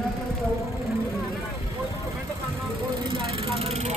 ਕੋਈ ਕਮੈਂਟ ਕਰਨਾ ਕੋਈ ਲਾਈਕ ਕਰਨਾ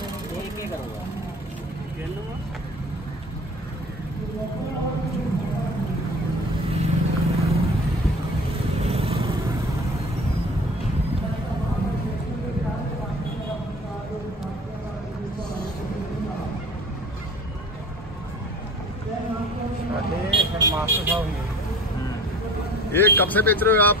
ये कब से बेच रहे हो आप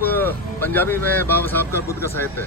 पंजाबी में बाबा साहब का बुद्ध का साहित्य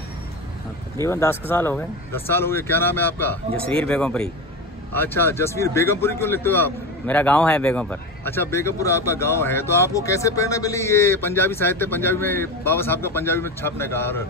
तकरीबन दस साल हो गए दस साल हो गए क्या नाम है आपका जसवीर बेगमपुरी अच्छा जसवीर बेगमपुरी क्यों लिखते हो आप मेरा गांव है बेगमपुर अच्छा बेगमपुर आपका गांव है तो आपको कैसे प्रेरणा मिली ये पंजाबी साहित्य पंजाबी में बाबा साहब का पंजाबी में छापने का और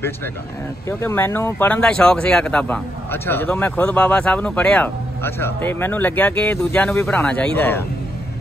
बेचने का ਕਿਉਂਕਿ ਮੈਨੂੰ ਪੜਨ ਦਾ ਸ਼ੌਕ ਸੀਗਾ ਕਿਤਾਬਾਂ ਅੱਛਾ। ਤੇ ਜਦੋਂ ਮੈਂ ਖੁਦ ਬਾਬਾ ਸਾਹਿਬ ਨੂੰ ਪੜਿਆ अच्छा ਤੇ ਮੈਨੂੰ ਲੱਗਿਆ ਕਿ ਦੂਜਿਆਂ ਨੂੰ ਵੀ ਪੜਾਉਣਾ ਚਾਹੀਦਾ ਆ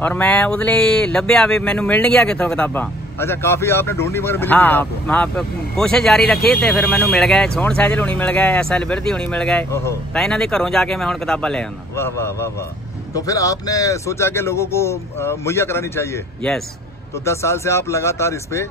ਔਰ ਮੈਂ ਉਹਦੇ ਲਈ ਲੱਭਿਆ ਵੀ ਮੈਨੂੰ ਮਿਲਣ ਗਿਆ ਕਿੱਥੋਂ ਕਿਤਾਬਾਂ अच्छा काफी आपने ढूंढी मगर मिली नहीं ਹਾਂ आपको ਹਾਂ ਪ- ਕੋਸ਼ਿਸ਼ ਜਾਰੀ ਰੱਖੀ ਤੇ ਫਿਰ ਮੈਨੂੰ ਮਿਲ ਗਏ ਸੋਹਣ ਸਹਿਜਲ ਹੁਣੀ ਮਿਲ ਗਏ ਐਸਐਲ ਬਿਰਦੀ ਹੁਣੀ ਮਿਲ ਗਏ ओहो ਤਾਂ ਇਹਨਾਂ ਦੇ ਘਰੋਂ ਜਾ ਕੇ ਮੈਂ ਹੁਣ ਕਿਤਾਬਾਂ ਲੈ ਆਉਂਦਾ वाह वाह वाह वाह तो फिर आपने सोचा कि लोगों को अ, मुहैया करानी चाहिए ਯੈਸ तो 10 साल से आप लगातार इस पे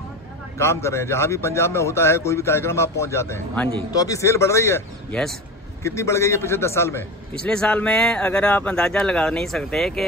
काम कर रहे हैं जहाँ भी पंजाब में होता है कोई भी कार्यक्रम आप पहुंच जाते हैं ਹਾਂਜੀ तो अभी सेल बढ़ रही है यस कितनी बढ़ गई है पिछले 10 साल में? पिछले साल में अगर आप अंदाज़ा लगा नहीं सकते कि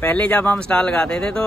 पहले जब हम स्टॉल लगाते थे तो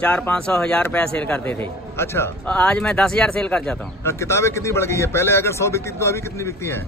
चार पाँच सौ हज़ार रुपया सेल करते थे। अच्छा। आज मैं दस हज़ार सेल कर जाता हूँ। किताबें कितनी बढ़ गई है? पहले अगर सौ बिकती थी तो अभी कितनी बिकती है?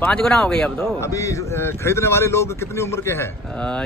पाँच गुना हो गई अब तो। अभी खरीदने वाले लोग कितनी उम्र के है?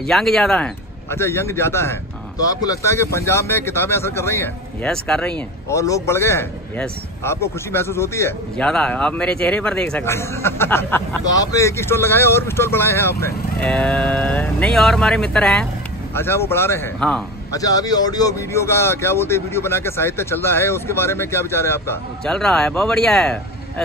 यंग ज़्यादा हैं। अच्छा यंग ज़्यादा है। हाँ। तो आपको लगता है कि पंजाब में किताबें असर कर रही हैं? यस कर रही हैं। और लोग बढ़ गए हैं? यस आपको खुशी महसूस होती है? ज़्यादा आप मेरे चेहरे पर देख सकते हैं। तो आपने एक ही स्टॉल लगाया और भी स्टॉल बढ़ाए हैं आपने? अ, नहीं और हमारे मित्र हैं। अच्छा वो बढ़ा रहे हैं? हाँ। अच्छा अभी ऑडियो वीडियो का क्या बोलते हैं? वीडियो बना के साहित्य चल रहा है उसके बारे में क्या विचार है आपका? चल रहा है बहुत बढ़िया है।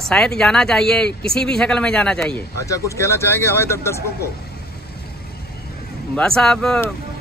शायद जाना चाहिए किसी भी शक्ल में जाना चाहिए। अच्छा कुछ कहना चाहेंगे हमारे दर्शकों को? बस आप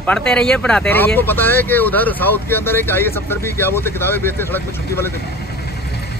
पढ़ते रहिए पढ़ाते रहिए। आपको पता है कि उधर साउथ के अंदर एक आई एस अफसर भी क्या बोलते किताबें बेचते सड़क में छुट्टी वाले दिन।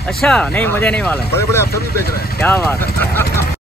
अच्छा नहीं मुझे नहीं मालूम। बड़े बड़े अफसर भी बेच रहे हैं। क्या बात है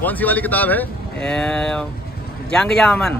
कौन सी वाली किताब है? जंग जामन।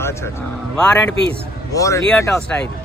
अच्छा अच्छा। War and peace and Leo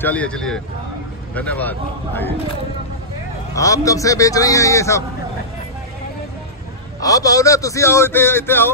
चलिए चलिए। धन्यवाद। आप कब से बेच रही हैं ये सब? आप आओ ना तुम आओ इतने इतने आओ।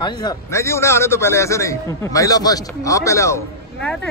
हाँ जी सर। नहीं जी उन्हें आने तो पहले ऐसे नहीं। महिला फ़र्स्ट आप पहले आओ। मैं तो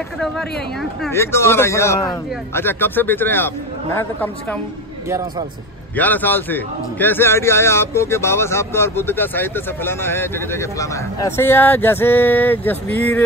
एक दो बार आई हूँ। एक दो बार आई हूँ हाँ हाँ अच्छा कब से बेच रहे हैं आप? मैं तो कम से कम ग्यारह साल से। ग्यारह साल से। कैसे आइडिया आया आपको कि बाबा साहब का और बुद्ध का साहित्य से फैलाना है जगह जगह फैलाना है? ऐसे या जैसे जसवीर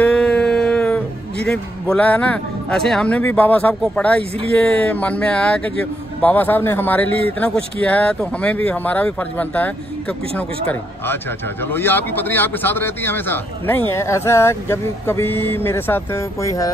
जी ने बोला है ना ऐसे हमने भी बाबा साहब को पढ़ा इसीलिए मन में आया कि जो बाबा साहब ने हमारे लिए इतना कुछ किया है तो हमें भी हमारा भी फ़र्ज़ बनता है कि कुछ ना कुछ करें। अच्छा अच्छा चलो ये आपकी पत्नी आपके साथ रहती है हमेशा? नहीं है ऐसा है जब कभी मेरे साथ कोई है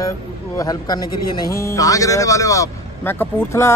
हेल्प करने के लिए नहीं कहाँ के रहने वाले हो आप? मैं कपूरथला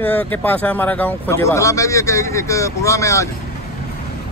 के पास है हमारा गाँव कपूरथला खोजेवाला में भी एक, एक, एक प्रोग्राम है आज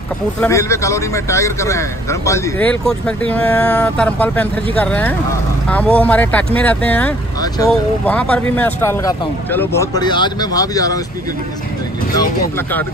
कपूरथला में रेलवे कॉलोनी में टाइगर कर रहे हैं Dharmpal ji. Rail coach factory में धर्मपाल पैंथर जी कर रहे हैं। हाँ, हाँ। हाँ वो हमारे टच में रहते हैं अच्छा, तो अच्छा। वहाँ पर भी मैं स्टॉल लगाता हूँ। चलो बहुत बढ़िया। आज मैं वहाँ भी जा रहा हूँ स्पीकर अपना कार्ड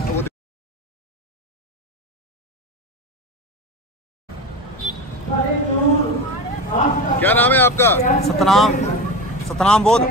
क्या नाम है आपका? सतनाम। सतनाम बोध।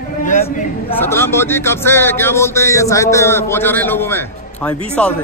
सतनाम बोध जी कब से क्या बोलते हैं ये साहित्य पहुँचा रहे हैं लोगों में? हाँ बीस साल से।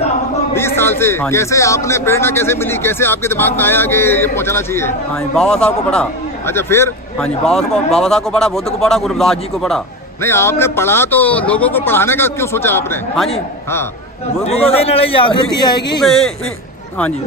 बीस साल से। हाँ कैसे आपने प्रेरणा कैसे मिली? कैसे आपके दिमाग में आया कि ये पहुंचाना चाहिए? हाँ बाबा साहब को पढ़ा। अच्छा फिर? हाँ जी बाबा को बाबा साहब को पढ़ा बुद्ध को पढ़ा गुरुदास जी को पढ़ा। नहीं आपने पढ़ा तो लोगों को पढ़ाने का क्यों सोचा आपने? हाँ जी। हाँ। जागृति आएगी हाँ जी।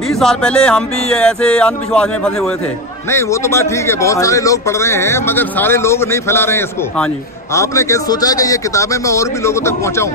बीस साल पहले हम भी ऐसे अंधविश्वास में फंसे हुए थे। नहीं वो तो बात ठीक है बहुत हाँ सारे लोग पढ़ रहे हैं मगर सारे लोग नहीं फैला रहे हैं इसको। हाँ जी। आपने कैसे सोचा कि ये किताबें मैं और भी लोगों तक पहुंचाऊं?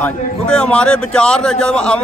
हाँ जी। क्योंकि हमारे विचार जब हम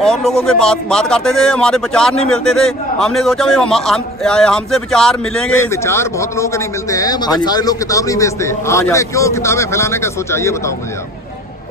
और लोगों के बात बात करते थे हमारे विचार नहीं मिलते थे। हमने सोचा भाई हम हम हमसे विचार मिलेंगे। विचार बहुत लोगों के नहीं मिलते हैं हाँ मगर सारे लोग किताब नहीं बेचते। हाँ आपने। क्यों किताबें फैलाने का सोचा ये बताओ मुझे आप।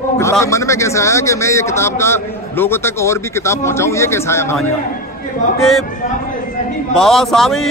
आपके मन में कैसे आया कि मैं ये किताब का लोगों तक और भी किताब पहुंचाऊं ये कैसे आया हाँ मन जी में क्योंकि बाबा साहब ही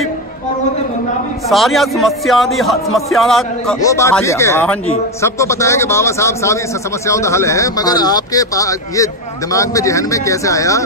ਸਾਰੀਆਂ ਸਮੱਸਿਆਵਾਂ ਦੀ ਹ- ਸਮੱਸਿਆਵਾਂ ਦਾ ਕ- वो बात हल ठीक हाँ हाँ जी है सबको पता है कि बाबा साहब सारी स- समस्याओं का हल है मगर हाँ जी। आपके पा- ये दिमाग में जहन में कैसे आया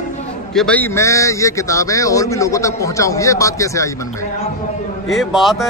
कि भाई मैं ये किताबें और भी लोगों तक पहुंचाऊं ये बात कैसे आई मन में ये बात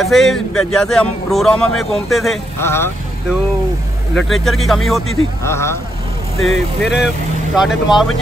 ऐसे ही जैसे हम प्रोग्राम में घूमते थे हाँ हाँ तो लिटरेचर की कमी होती थी हाँ हाँ ਤੇ ਫਿਰ ਸਾਡੇ ਦਿਮਾਗ ਵਿੱਚ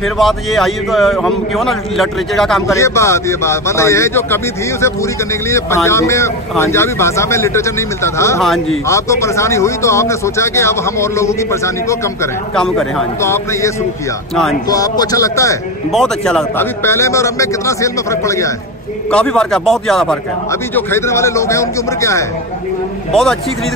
ਫਿਰ ਬਾਤ ਇਹ ਆਈ तो हम क्यों ना लिटरेचर का काम करें ये बात ये बात मतलब हाँ ये जी। जो कमी थी उसे पूरी करने के लिए पंजाब जी, में हाँ जी। पंजाबी भाषा में लिटरेचर नहीं मिलता था हाँ जी। आपको परेशानी हुई तो आपने सोचा कि अब हम और लोगों की परेशानी को कम करें काम करें हाँ जी तो आपने ये शुरू किया हाँ जी। तो आपको अच्छा लगता है बहुत अच्छा लगता अभी है पहले में और अब में कितना सेल में फर्क पड़ गया है काफी फर्क है बहुत ज्यादा फर्क है अभी जो खरीदने वाले लोग हैं उनकी उम्र क्या है बहुत अच्छी खरीद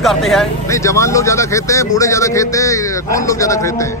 करते हैं। नहीं जवान लोग ज़्यादा खरीदते हैं बूढ़े ज़्यादा खरीदते हैं कौन लोग ज़्यादा खरीदते हैं?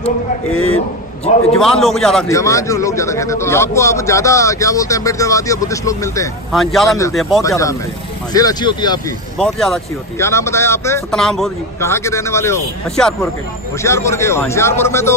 जवान लोग ज़्यादा खरीदते जवान हैं जो लोग ज़्यादा खरीदते हैं तो आपको अब ज़्यादा क्या बोलते हैं अम्बेडकरवादी और बुद्धिस्ट लोग मिलते हैं? हाँ ज़्यादा मिलते हैं बहुत ज़्यादा मिलते हैं। हाँ। सेल अच्छी होती है आपकी? बहुत ज़्यादा अच्छी होती है। क्या नाम बताया आपने? सतनाम बोध जी। कहाँ के रहने वाले हो? होशियारपुर के। होशियारपुर के हो। होशियारपुर में तो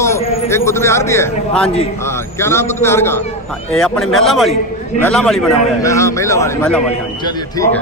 एक बुद्ध विहार भी है। हाँ जी। हाँ क्या नाम बुद्ध विहार का ये अपने मेला वाली मेला वाली बना हुआ है। महिला वाली महिला वाली चलिए ठीक है।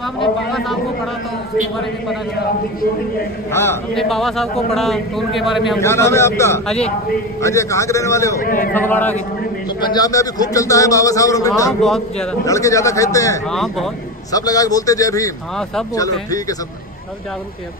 जब हमने बाबा साहब को पढ़ा तो उसके बारे में पता चला। हाँ। हमने बाबा साहब को पढ़ा तो उनके बारे में क्या नाम है आपका? अजय अजय कहाँ के रहने वाले हो? फगवाड़ा के। तो पंजाब में अभी खूब चलता है बाबा साहब और हाँ बहुत ज़्यादा। लड़के ज़्यादा खरीदते हैं? हाँ बहुत। सब लगा के बोलते जय भीम। हाँ सब चलो ठीक है सब। सब जागरूक है।